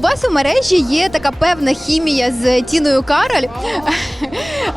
у вас у мережі є така певна хімія з Тіною Кароль.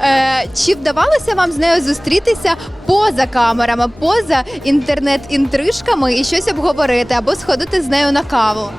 Е, Чи вдавалося вам з нею зустрітися поза камерами, поза інтернет-інтрижками і щось обговорити або сходити з нею на каву?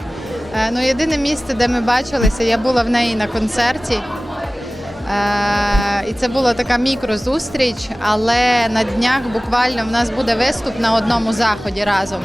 Е, Ну, єдине місце, де ми бачилися, я була в неї на концерті. Е, і це була така мікрозустріч, але на днях буквально в нас буде виступ на одному заході разом.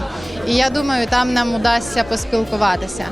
І я думаю, там нам удасться поспілкуватися.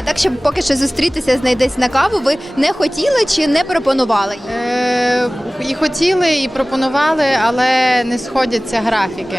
А так, щоб поки що зустрітися з нею десь на каву, ви не хотіли чи не пропонували їй? Е, і хотіли, і пропонували, але не сходяться графіки.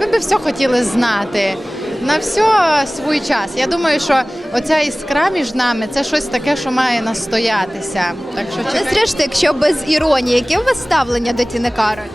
Ми би все хотіли знати. На все свій час. Я думаю, що оця іскра між нами це щось таке, що має настоятися. Так що Але чекай- зрештою, якщо без іронії, яке у вас ставлення до Тіни Кароль?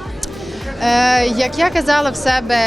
Е, як я казала в себе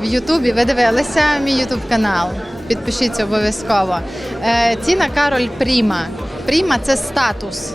в Ютубі, ви дивилися мій Ютуб канал. Підпишіться обов'язково. Е, Тіна Кароль Пріма. Пріма це статус,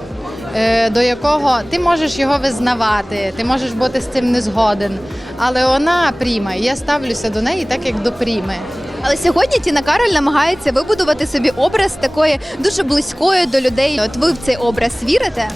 е, до якого ти можеш його визнавати, ти можеш бути з цим не згоден. Але вона пріма, і я ставлюся до неї так, як до пріми. Але сьогодні Тіна Кароль намагається вибудувати собі образ такої дуже близької до людей. От ви в цей образ вірите?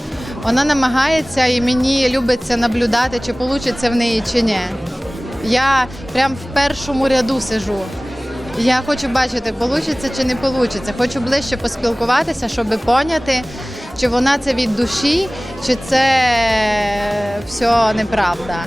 Вона намагається і мені любиться наблюдати, чи вийде в неї чи ні. Я прям в першому ряду сижу. Я хочу бачити, вийде чи не вийде. Хочу ближче поспілкуватися, щоб поняти, чи вона це від душі, чи це все неправда.